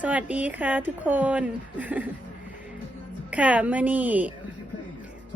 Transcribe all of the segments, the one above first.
สวัสดีค่ะทุกคน ค่ะเมื่อนี้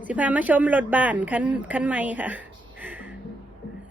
สิพามาชมรถบ้านคันคันใหม่ค่ะ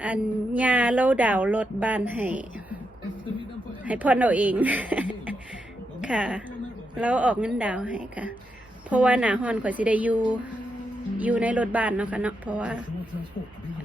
อันยาเล่าดาวรถบ้านให้ ให้พ่อนเอาเอง ค่ะแล้วออกเงินดาวให้ค่ะ เพราะว่าหนาฮอนข่อยสิได้อยู่อยู่ในรถบ้านเนาะค่ะเนาะเพราะว่า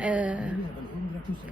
เออ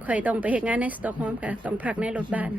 ข่อยต้องไปเฮ็ดงานในสต็อกโฮล์มค่ะ ต้องพักในรถบ้าน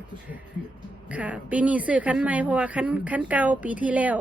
ค่ะ ปีนี้ซื้อคันใหม่เพราะว่าคันคันเก่าปีที่แล้ว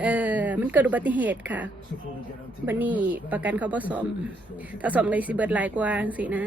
เออมันเกิดอุบัติเหตุค่ะบันนี้ประกันเขาบ่สมถ้าสมเลยสิเบิดหลายกว่าสินะ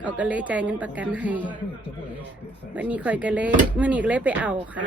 เขาก็เลยจ่ายเงินประกันให้วันนี้ข่อยก็เลยมื่อนี้ก็เลยไปเอาค่ะ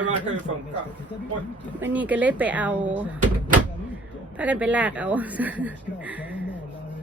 วันนี้ก็เลยไปเอาพากันไปลากเอา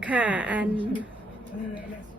ค่ะอัน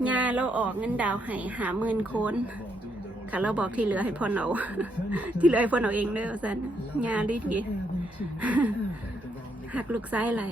งาเราออกเงินดาวให้หาหมื่นโคน ค่ะเราบอกที่เหลือให้พ่อเอาที่เหลือให้พ่อเอาเองเด้อสันงานดีดีหักลูกซ้ายไหลาย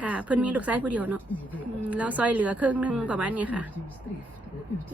ค่ะ เพิ่นมีลูกซ้ผู้เดียวเนาะเราซอยเหลือครึ่งหนึงประมาณนี้ค่ะ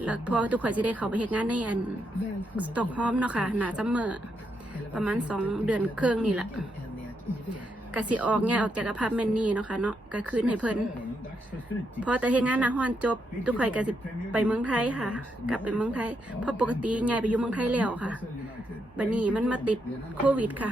แล้วพอทุกคนจะได้เขาไปเฮ็ดงานในอันสต็อกฮล์มเนาะค่ะหนาซัมเมอร์ประมาณสองเดือนครึ่งนี่แหละกสิออกเนี่ยออกจากอพาร์ตเมนต์นี้เนาะค่ะเนาะก็คืนให้เพิ่น พอแต่เฮ็ดงานหนาฮอนจบทุกคนก็สิไปเมืองไทยค่ะ กลับไปเมืองไทยเพราะปกติยายไปอยู่เมืองไทยแล้วค่ะบัดนี้มันมาติดโควิดค่ะ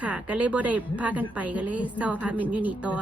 ค่ะ ก็เลยบ่ได้พากันไปก็เลยเช่าอพาร์ตเมนต์อยู่นี่ต่อ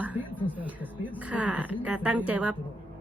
ค่ะก็ตั้งใจว่า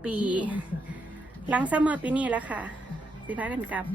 ปี หลังซัมเมอร์ปีนี้แล้วค่ะ สิพากันกลับ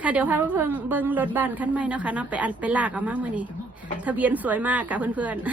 ค่ะเดี๋ยวพาเพิ่งเบิ่งรถบ้านคันใหม่เนาะค่ะเนาะไปอันไปลากเอามาเมื่อนี้ทะเบียนสวยมากค่ะเพื่อนๆ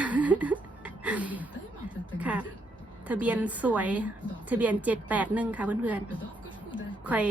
ค่ะ ทะเบียนสวย ทะเบียนเจ็ดแปดหนึ่งค่ะเพื่อนๆคอย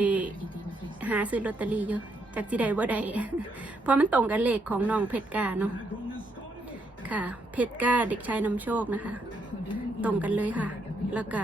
หาซื้อลอตเตอรี่อยู่จากที่ใดว่าใด เพราะมันตรงกับเลขของน้องเพชรกาเนาะ ค่ะ เพชรกาเด็กชายนำโชคนะคะ ตรงกันเลยค่ะ แล้วก็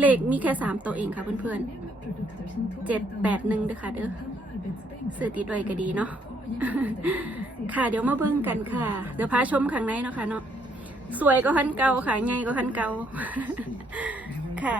เลขมีแค่สามตัวเองค่ะเพื่อนๆเจ็ดแปดหนึ่งด้วยค่ะเด้อซื้อติดไว้ก็ดีเนาะ ค่ะเดี๋ยวมาเบิ่งกันค่ะ เดี๋ยวพาชมข้างในเนาะค่ะเนาะ สวยก็คันเก่าค่ะใหญ่ก็คันเก่าค่ะ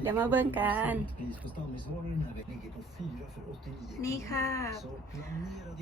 เดี๋ยวมาเบิ่งกัน นี่ค่ะ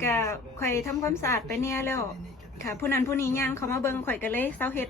กะข่อยทำความสะอาดไปเนี่ยแล้ว ค่ะ ผู้นั้นผู้นี้ย่างเขามาเบิ่งข่อยก็เลยเศร้าเฮ็ด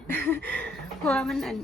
เพราะว่ามันอัน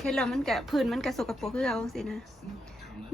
เฮ็ดแล้วมันกะพื้นมันกะสกปรกคือเอาสินะ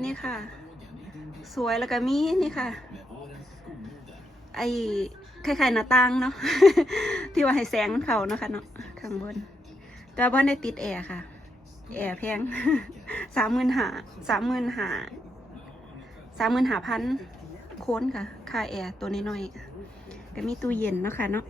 นี่ค่ะ สวยแล้วก็มีนี่ค่ะ ไอ้ คล้ายๆหน้าต่างเนาะ ที่ว่าให้แสงมันเข้าเนาะค่ะเนาะข้างบน แต่ว่าได้ติดแอร์ค่ะ แอร์แพงสามหมื่นหาสามหมื่นหาสามหมื่นหาพันโค้นค่ะ ค่าแอร์ตัวน้อยๆก็มีตู้เย็นเนาะค่ะเนาะ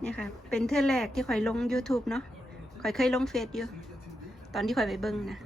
เนี่ยค่ะ เป็นเทื่อแรกที่ข่อยลง YouTube เนาะข่อยเคยลงเฟซอยู่ ตอนที่ข่อยไปเบิ้งนะ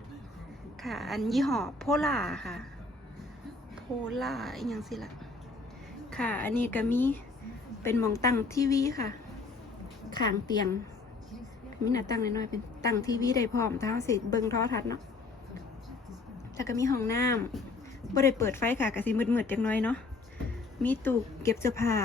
ค่ะ อันยี่ห้อโพล่าค่ะ โพล่าอย่างสิละ ค่ะ อันนี้ก็มีเป็นมองตั้งทีวีค่ะข้างเตียง มีหน้าตั้งน้อยๆเป็นตั้งทีวีได้พร้อมถ้าสิเบิ่งโทรทัศน์เนาะแล้วก็มีห้องน้ำบ่ได้เปิดไฟค่ะกะสิมืดๆจังน้อยเนาะมีตู้เก็บเสื้อผ้า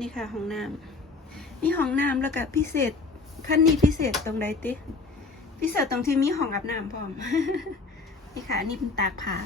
นี่ค่ะห้องน้ำนี่ห้องน้ำแล้วก็พิเศษขั้นนี้พิเศษตรงใดติพิเศษตรงที่มีห้องอาบน้ำพร้อมนี่ค่ะนี่เป็นตากผ้า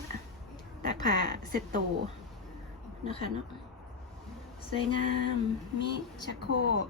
ตากผ้าเซ็ตโต นะคะเนาะสวยงามมีชักโครก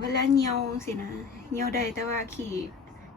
เวลาเหี่ยวสินะเหี่ยวได้แต่ว่าขี่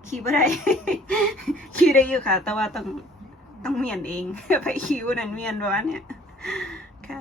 ขี่บ่ได้ ขี่ได้อยู่ค่ะ แต่ว่าต้องต้องเมียนเอง ไปคิวนั่นเมียนร้อนเนี่ยค่ะ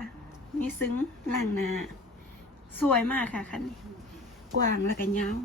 มีซึ้งล่างนาสวยมากค่ะคันนี้ กว้างแล้วก็ยาว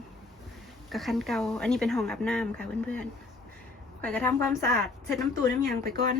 กับคันเก่าอันนี้เป็นห้องอาบน้ำค่ะเพื่อนๆข่อยจะทำความสะอาดเช็ดน้ำตูน้ำยางไปก่อน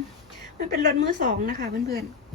มันเป็นรถมือสองนะคะเพื่อนๆ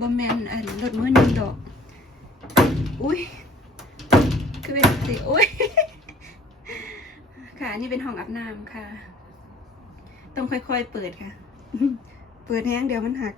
บอมแมนอันรถมือหนึ่งดอก อุ้ยคือเป็นสิโอ้ย ค่ะนี่เป็นห้องอาบน้ำค่ะ ต้องค่อยๆเปิดค่ะ เปิดแห้งเดี๋ยวมันหัก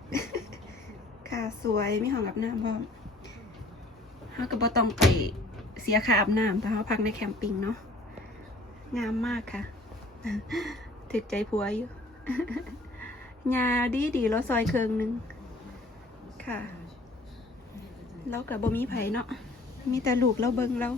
ค่ะสวยมีห้องอาบน้ำพร้อมเขาก็บ่ต้องไปเสียค่าอาบน้ำแต่เขาพักในแคมปิ้งเนาะ งามมากค่ะถึกใจผัวอยู่งาดีดีๆแล้วซอยเครื่องหนึ่ง ค่ะแล้วกับบ่มีไผเนาะ มีแต่ลูกเราเบิงเรา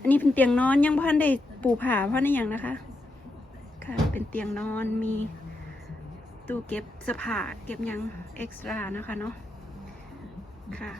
อันนี้เป็นเตียงนอนยังพันได้ปูผาเพราะในอย่างนะคะ ค่ะ เป็นเตียงนอนมีตู้เก็บเสื้อผ้าเก็บยังเอ็กซ์ตร้านะคะเนาะ ค่ะ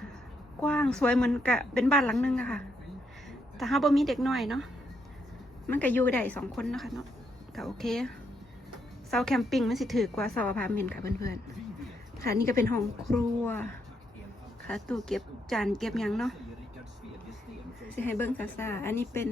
กว้างสวยเหมือนกับเป็นบ้านหลังนึงอะค่ะ แต่ถ้าบ่มีเด็กน้อยเนาะ มันก็อยู่ได้สองคนนะคะเนาะก็โอเคเซาแคมปิ้งมันสิถือกว่าเซาอพาร์ตเมนต์ค่ะเพื่อนๆ ค่ะนี่ก็เป็นห้องครัว ค่ะตู้เก็บจานเก็บยังเนาะสิให้เบิ้งซาซาอันนี้เป็น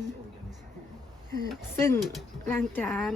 ซึ่งล้างจาน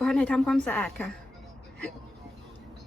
บ้านให้ทำความสะอาดค่ะ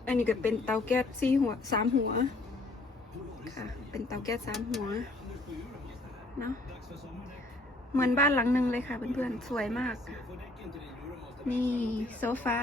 อันนี้ก็เป็นเตาแก๊สสี่หัวสามหัว ค่ะ เป็นเตาแก๊สสามหัว เนาะเหมือนบ้านหลังหนึ่งเลยค่ะ เพื่อนๆ สวยมาก นี่โซฟา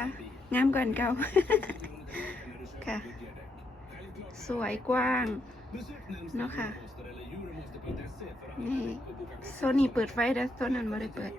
งามก่อนเก่า ค่ะ สวยกว้างเนาะค่ะ นี่โซนี่เปิดไฟแล้วโซนนั้นไม่ได้เปิด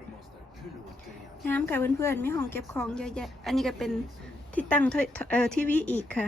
งามค่ะเพื่อนๆมีห้องเก็บของเยอะแยะ อันนี้ก็เป็นที่ตั้งถ้วยเอ่อทีวีอีกค่ะ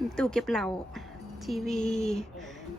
มีตู้เก็บเหล่าทีวี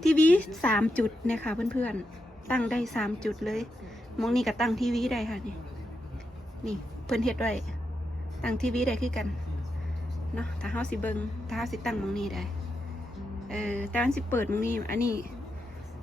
ทีวีสามจุดเนะคะเพื่อนๆ ตั้งได้สามจุดเลยมองนี่ก็ตั้งทีวีได้ค่ะนี่นี่เพิ่นเฮ็ดไว้ตั้งทีวีได้คือกัน เนาะถ้าเฮาสิเบิงถ้าเฮาสิตั้งมองนี้ได้ เออแต่มันสิเปิดมองนี้อันนี้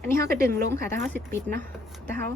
อันนี้เฮาก็ดึงลงค่ะ ถ้าเฮาสิปิดเนาะแต่เฮา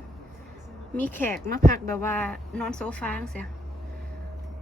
มีแขกมาพักแบบว่านอนโซฟาเสีย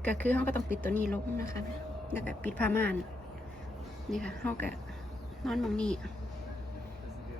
ก็คือเฮาก็ต้องปิดตัวนี้ลงนะคะ แล้วก็ปิดผ้าม่าน นี่ค่ะเฮาก็นอนมองนี้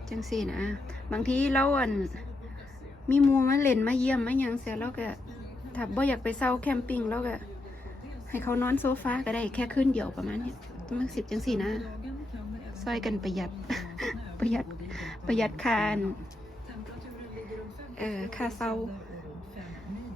จังสี่นะ บางทีเราอันมีมูมาเล่นมาเยี่ยมมายังเสียแล้วก็ถ้าบ่อยากไปเซาแคมปิ้งแล้วก็ ให้เขานอนโซฟาก็ได้แค่คืนเดียวประมาณนี้ยมันสิบจังสี่นะซอยกันประหยัด ประหยัด ประหยัดคานเออค่าเซา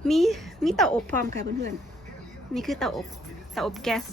มีมีเตาอบพร้อมค่ะเพื่อนๆ นี่คือเตาอบเตาอบแก๊ส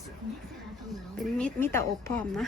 เป็นมีมีเตาอบพร้อมนะ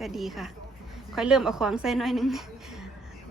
ก็ดีค่ะ ค่อยเริ่มเอาของใส่น่อยนึง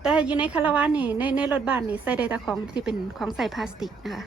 แต่อยู่ในคาราวานนี่ในในรถบ้านนี่ใส่ได้แต่ของที่เป็นของใส่พลาสติกนะคะ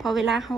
พอเวลาเขา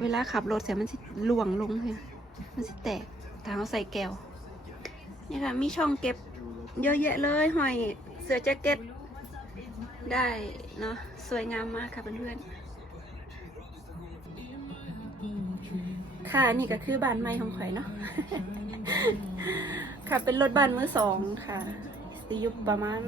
เวลาขับรถเสียมันสิล่วงลงเลยมันสิแตกถ้าเขาใส่แก้ว นี่ค่ะ มีช่องเก็บเยอะแยะเลยหอยเสื้อแจ็คเก็ตได้เนาะสวยงามมากค่ะเพื่อนๆ ค่ะนี่ก็คือบ้านใหม่ของข่อยเนาะ ค่ะเป็นรถบ้านมือสองค่ะสิยุประมาณ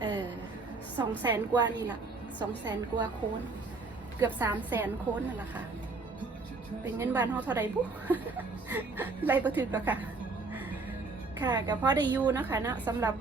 เอ่อสองแสนกว่านี่แหละสองแสนกว่าโคน เกือบสามแสนโคนนั่นแหละค่ะ เป็นเงินบาทเท่าเท่าใดปุ๊บไล่ประถึกแล้วค่ะ ค่ะกับพ่อได้ยูนะคะเนาะสำหรับ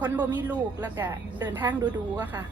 คนบ่มีลูกแล้วก็เดินทางดูๆอะค่ะ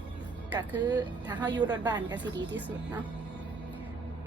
ก็คือถ้าเขาอยู่รถบ้านก็สิดีที่สุดเนาะ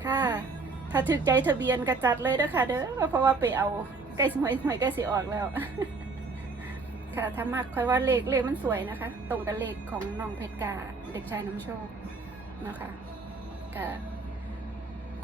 ค่ะ ถ้าถึกใจทะเบียนก็จัดเลยเด้อค่ะ เด้อเพราะว่าไปเอาใกล้สมัยหวยใกล้สิออกแล้ว ค่ะถ้ามากค่อยว่าเลขเลขมันสวยนะคะ ตรงกับเลขของน้องเพชรกาเด็กชายน้ำโชคนะคะ กับ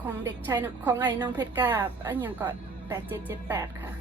ของเด็กชายของไอ้น้องเพชรกาอันอย่างก่อนแปดเจ็ดเจ็ดแปดค่ะ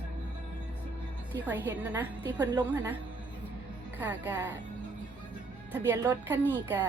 ที่คอยเห็นนะนะที่เพิ่นลงนะนะค่ะกับทะเบียนรถคันนี้กับ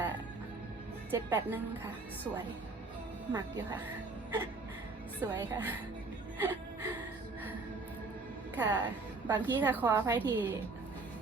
เจ็ดแปดหนึ่งค่ะ สวยหมักอยู่ค่ะ สวยค่ะ ค่ะ บางที่ค่ะขออภัยที่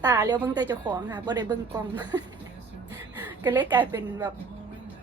ตาเลี้ยวเบิ่งแต่เจ้าของค่ะบ่ได้เบิ่งกล้อง ก็เลยกลายเป็นแบบ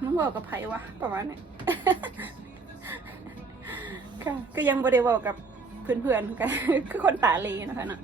มึงบอกกับไผวะประมาณนี้ค่ะก็ยังบ่ได้บอกกับเพื่อนๆกันคือคนตาเลนะคะเนาะ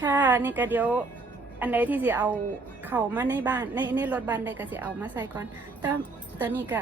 ค่ะนี่ก็เดี๋ยวอันใดที่สิเอาเข้ามาในบ้านในในรถบ้านใดก็สิเอามาใส่ก่อนแต่ตอนนี้ก็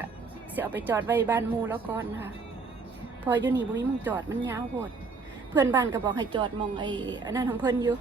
สิเอาไปจอดไว้บ้านมูแล้วก่อนค่ะ พออยู่นี่บ่มีมุงจอดมันยาวโพดเพื่อนบ้านก็บอกให้จอดมองไอ้อันนั้นของเพื่อนอยู่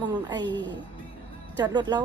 มองไอ้จอดรถแล้ว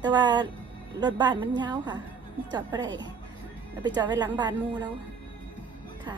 แต่ว่า รถบ้านมันยาวค่ะมันจอดไม่ได้เราไปจอดไว้หลังบ้านมูแล้วค่ะ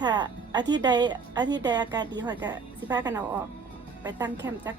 ถ้าอาทิตย์ใดอาทิตย์ใดอากาศดีหอยก็สิพากันเอาออก ไปตั้งแคมป์จัก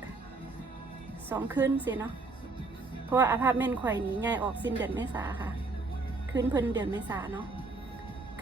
สองคืนสิเนาะเพราะว่าอาพาร์ตเมนต์ข่อยนี้ย้ายออกสิ้นเดือนเมษาค่ะคืนเพิ่นเดือนเมษาเนาะ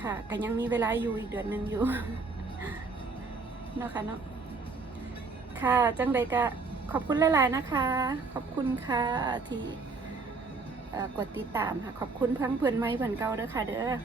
ค่ะก็ยังมีเวลาอยู่อีกเดือนหนึ่งอยู่เนาะค่ะเนาะค่ะจังใดก็ขอบคุณหลาย ๆ นะคะ ขอบคุณค่ะที่ กดติดตามค่ะ ขอบคุณเพื่อนเพื่อนไม้เพื่อนเก่าเด้อค่ะ เด้อ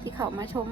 ที่เขามาชม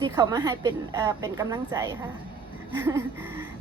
ที่เขามาให้เป็นเป็นกำลังใจค่ะ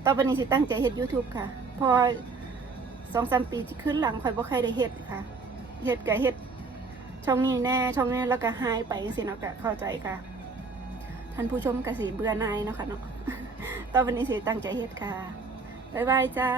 ต่อไปนี้สิตั้งใจเฮ็ด YouTube ค่ะ พอสองสามปีที่ขึ้นหลังข่อยบ่ใครได้เฮ็ดค่ะเฮ็ดก็เฮ็ดช่องนี้แน่ช่องนี้แล้วก็หายไปสิเนาะก็เข้าใจค่ะ ท่านผู้ชมกสิเบื่อหนายเนาะค่ะเนาะต่อวันนี้สิตั้งใจเฮ็ดค่ะบ๊ายบายจ้า